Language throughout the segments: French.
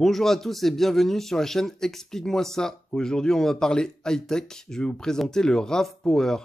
Bonjour à tous et bienvenue sur la chaîne Explique-moi ça. Aujourd'hui, on va parler high-tech. Je vais vous présenter le RAV Power.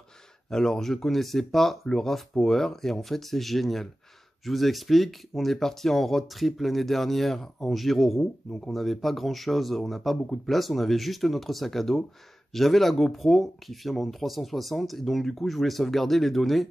Alors, je connaissais pas le RAV Power et en fait, c'est génial. Je vous explique, on est parti en road trip l'année dernière en giro roue, donc on n'avait pas grand chose, on n'a pas beaucoup de place, on avait juste notre sac à dos. J'avais la GoPro qui firme en 360 et donc du coup, je voulais sauvegarder les données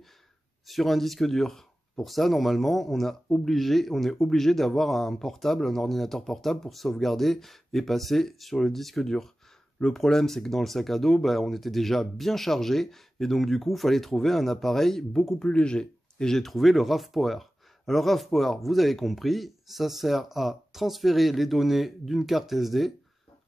sur un disque dur. Pour ça, normalement, on, est obligé d'avoir un portable, un ordinateur portable pour sauvegarder et passer sur le disque dur. Le problème, c'est que dans le sac à dos, bah, on était déjà bien chargé et donc du coup, il fallait trouver un appareil beaucoup plus léger. Et j'ai trouvé le RAV Power. Alors RAV Power, vous avez compris, ça sert à transférer les données d'une carte SD.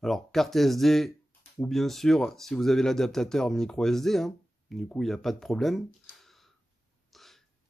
Alors carte SD, ou bien sûr, si vous avez l'adaptateur micro SD, hein, du coup, il n'y a pas de problème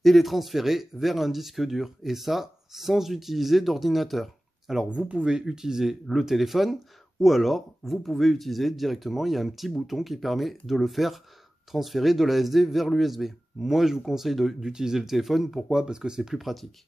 et les transférer vers un disque dur. Et ça, sans utiliser d'ordinateur. Alors, vous pouvez utiliser le téléphone ou alors vous pouvez utiliser directement, il y a un petit bouton qui permet de le faire transférer de la SD vers l'USB. Moi, je vous conseille d'utiliser le téléphone. Pourquoi? Parce que c'est plus pratique.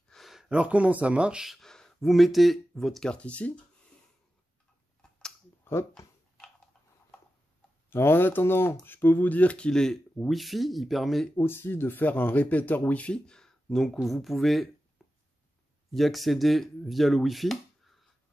Alors, comment ça marche? Vous mettez votre carte ici. Hop. Alors en attendant, je peux vous dire qu'il est Wi-Fi. Il permet aussi de faire un répéteur Wi-Fi. Donc vous pouvez y accéder via le Wi-Fi.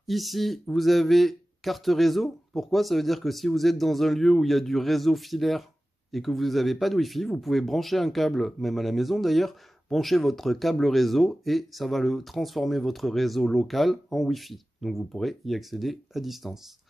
Ici, vous avez carte réseau. Pourquoi? Ça veut dire que si vous êtes dans un lieu où il y a du réseau filaire et que vous n'avez pas de Wi-Fi, vous pouvez brancher un câble, même à la maison d'ailleurs, brancher votre câble réseau et ça va le transformer votre réseau local en Wi-Fi. Donc vous pourrez y accéder à distance.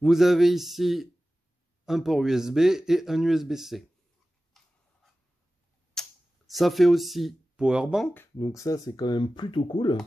Vous avez ici un port USB et un USB-C. Ça fait aussi powerbank, donc ça c'est quand même plutôt cool.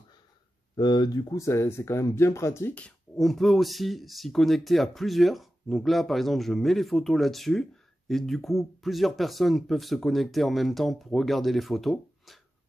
Euh, du coup, c'est quand même bien pratique. On peut aussi s'y connecter à plusieurs. Donc là, par exemple, je mets les photos là-dessus. Et du coup, plusieurs personnes peuvent se connecter en même temps pour regarder les photos.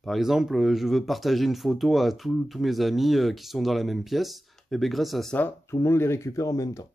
Par exemple, je veux partager une photo à tous mes amis euh, qui sont dans la même pièce. Et bien grâce à ça, tout le monde les récupère en même temps.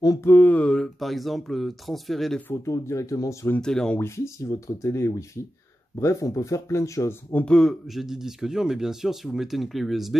On peut, euh, par exemple, transférer les photos directement sur une télé en Wi-Fi, si votre télé est Wi-Fi. Bref, on peut faire plein de choses. On peut, j'ai dit disque dur, mais bien sûr, si vous mettez une clé USB,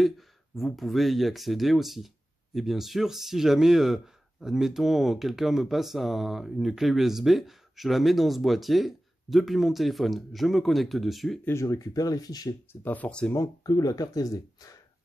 vous pouvez y accéder aussi. Et bien sûr, si jamais, euh, admettons, quelqu'un me passe une clé USB, je la mets dans ce boîtier depuis mon téléphone. Je me connecte dessus et je récupère les fichiers. Ce n'est pas forcément que la carte SD.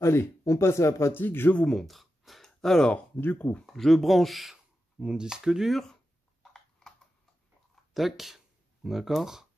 Allez, on passe à la pratique, je vous montre. Alors, du coup, je branche mon disque dur. Tac, d'accord.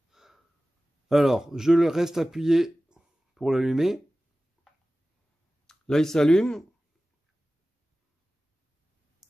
Alors, je le reste appuyé pour l'allumer. Là, il s'allume.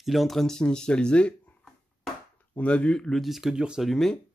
Il est en train de s'initialiser. On a vu le disque dur s'allumer.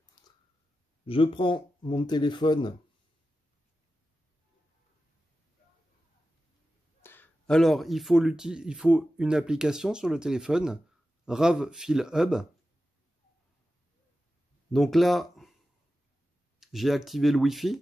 Je prends mon téléphone. Alors, il faut, il faut une application sur le téléphone. RAV Hub. Donc là, j'ai activé le Wi-Fi.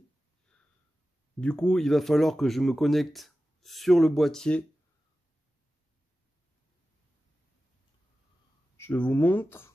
Du coup, il va falloir que je me connecte sur le boîtier. Je vous montre.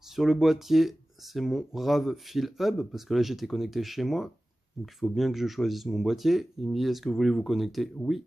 Sur le boîtier, c'est mon RAV Fil Hub, parce que là, j'étais connecté chez moi. Donc, il faut bien que je choisisse mon boîtier. Il me dit, est-ce que vous voulez vous connecter? Oui.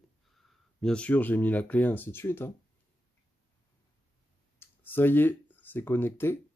Bien sûr, j'ai mis la clé, ainsi de suite. Hein. Ça y est, c'est connecté.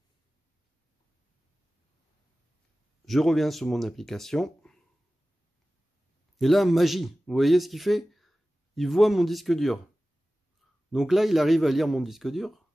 Je reviens sur mon application. Et là, magie. Vous voyez ce qu'il fait? Il voit mon disque dur. Donc là, il arrive à lire mon disque dur.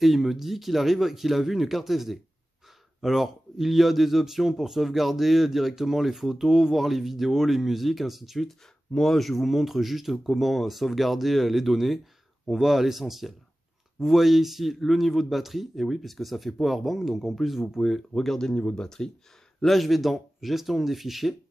Et il me dit qu'il arrive, qu'il a vu une carte SD. Alors, il y a des options pour sauvegarder directement les photos, voir les vidéos, les musiques, ainsi de suite. Moi, je vous montre juste comment sauvegarder les données. On va à l'essentiel. Vous voyez ici le niveau de batterie, et oui, puisque ça fait power bank, donc en plus vous pouvez regarder le niveau de batterie. Là, je vais dans gestion des fichiers.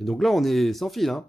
Et donc là, on est sans fil. Hein.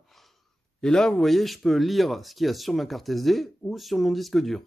Et là, vous voyez, je peux lire ce qu'il y a sur ma carte SD ou sur mon disque dur.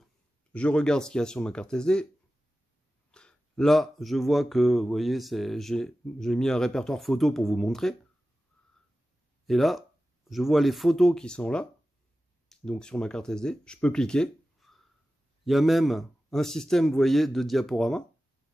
Je regarde ce qu'il y a sur ma carte SD. Là, je vois que, vous voyez, j'ai mis un répertoire photo pour vous montrer. Et là, je vois les photos qui sont là, donc sur ma carte SD. Je peux cliquer il y a même un système, vous voyez, de diaporama.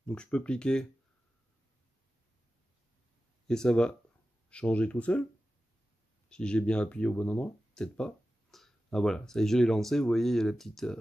Donc je peux cliquer et ça va changer tout seul. Si j'ai bien appuyé au bon endroit, peut-être pas. Ah voilà, ça y est, je l'ai lancé, vous voyez, il y a la petite... Euh,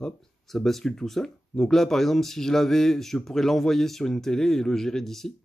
hop, ça bascule tout seul. Donc là, par exemple, si je l'avais, je pourrais l'envoyer sur une télé et le gérer d'ici.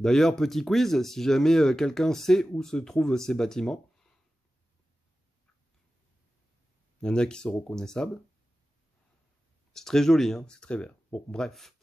D'ailleurs, petit quiz, si jamais euh, quelqu'un sait où se trouvent ces bâtiments. Il y en a qui sont reconnaissables. C'est très joli, hein c'est très vert. Bon, bref.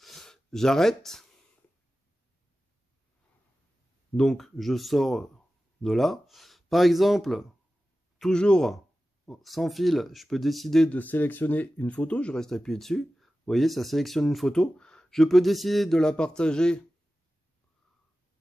J'arrête. Donc, je sors de là. Par exemple, toujours sans fil, je peux décider de sélectionner une photo. Je reste appuyé dessus. Vous voyez, ça sélectionne une photo. Je peux décider de la partager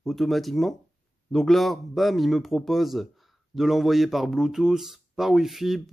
automatiquement. Donc là, bam, il me propose de l'envoyer par Bluetooth, par Wi-Fi,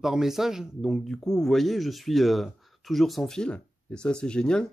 par message. Donc du coup, vous voyez, je suis euh, toujours sans fil. Et ça, c'est génial.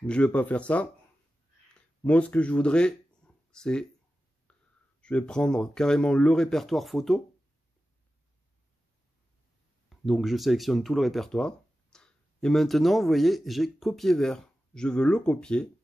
Mais je vais pas faire ça. Moi, ce que je voudrais, c'est... Je vais prendre carrément le répertoire photo. Donc je sélectionne tout le répertoire. Et maintenant, vous voyez, j'ai copié vers. Je veux le copier.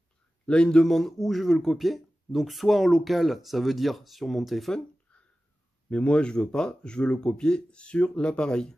Là, il me demande où je veux le copier. Donc, soit en local, ça veut dire sur mon téléphone. Mais moi, je veux pas. Je veux le copier sur l'appareil.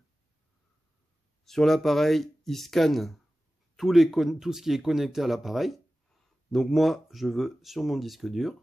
Sur l'appareil, il scanne tout, ce qui est connecté à l'appareil. Donc, moi, je veux sur mon disque dur.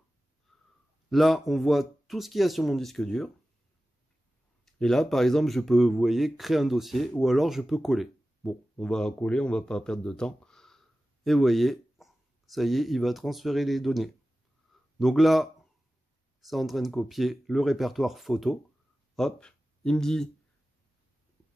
Là, on voit tout ce qu'il y a sur mon disque dur. Et là, par exemple, je peux, vous voyez, créer un dossier ou alors je peux coller. Bon, on va coller, on va pas perdre de temps. Et vous voyez, ça y est, il va transférer les données. Donc là, c'est en train de copier le répertoire photo. Hop, il me dit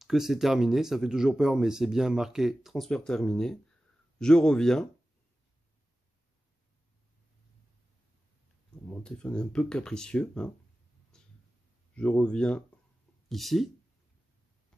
que c'est terminé. Ça fait toujours peur, mais c'est bien marqué transfert terminé. Je reviens. Mon téléphone est un peu capricieux. Hein. Je reviens ici.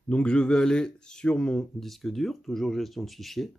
Donc je vais aller sur mon disque dur, toujours gestion de fichiers.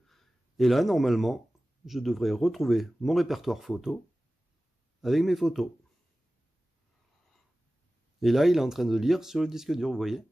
Et là, normalement, je devrais retrouver mon répertoire photo avec mes photos. Et là, il est en train de lire sur le disque dur, vous voyez.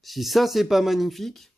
Si ça, c'est pas magnifique,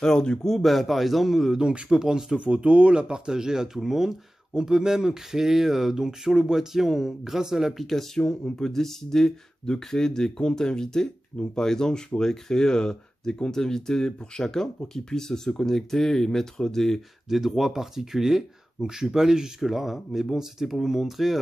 alors du coup, ben, par exemple, euh, donc je peux prendre cette photo, la partager à tout le monde. On peut même créer, euh, donc sur le boîtier, grâce à l'application, on peut décider de créer des comptes invités. Donc par exemple, je pourrais créer euh, des comptes invités pour chacun, pour qu'ils puissent se connecter et mettre des, droits particuliers. Donc je suis pas allé jusque là, hein. mais bon, c'était pour vous montrer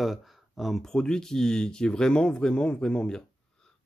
un produit qui, est vraiment, vraiment, vraiment bien.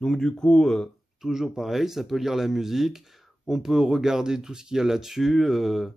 Donc du coup, euh, toujours pareil, ça peut lire la musique, on peut regarder tout ce qu'il y a là-dessus. Euh,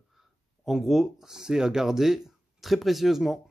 en gros, c'est à garder très précieusement.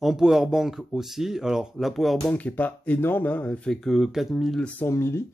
En powerbank aussi, alors la powerbank n'est pas énorme, hein, elle fait que 4100 milli,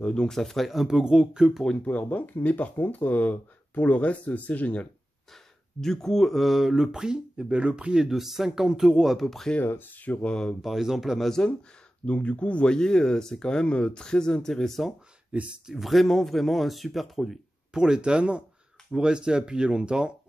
euh, donc ça ferait un peu gros que pour une power bank, mais par contre, pour le reste, c'est génial. Du coup, euh, le prix, eh bien, le prix est de 50 euros à peu près sur, par exemple, Amazon. Donc du coup, vous voyez, c'est quand même très intéressant et c'est vraiment, vraiment un super produit. Pour l'éteindre, vous restez appuyé longtemps.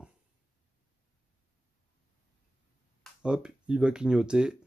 Hop, il va clignoter.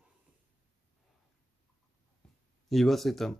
il va s'éteindre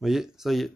voyez, ça y est.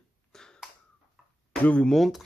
Je vous montre.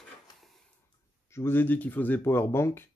Je vous ai dit qu'il faisait power bank.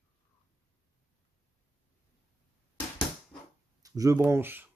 Je branche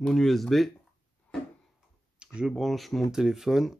mon USB. Je branche mon téléphone.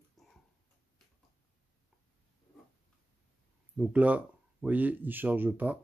Donc là, voyez, il charge pas.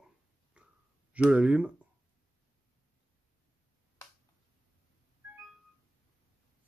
Je l'allume.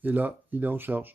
Et là, il est en charge.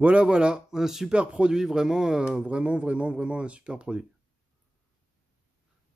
Voilà, voilà, un super produit, vraiment, euh, vraiment, vraiment, vraiment un super produit.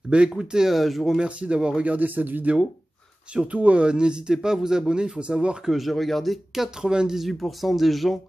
Ben écoutez, euh, je vous remercie d'avoir regardé cette vidéo. Surtout, euh, n'hésitez pas à vous abonner. Il faut savoir que j'ai regardé 98% des gens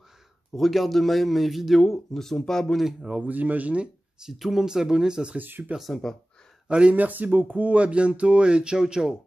regardent mes vidéos, ne sont pas abonnés. Alors vous imaginez, si tout le monde s'abonnait, ça serait super sympa. Allez, merci beaucoup, à bientôt et ciao ciao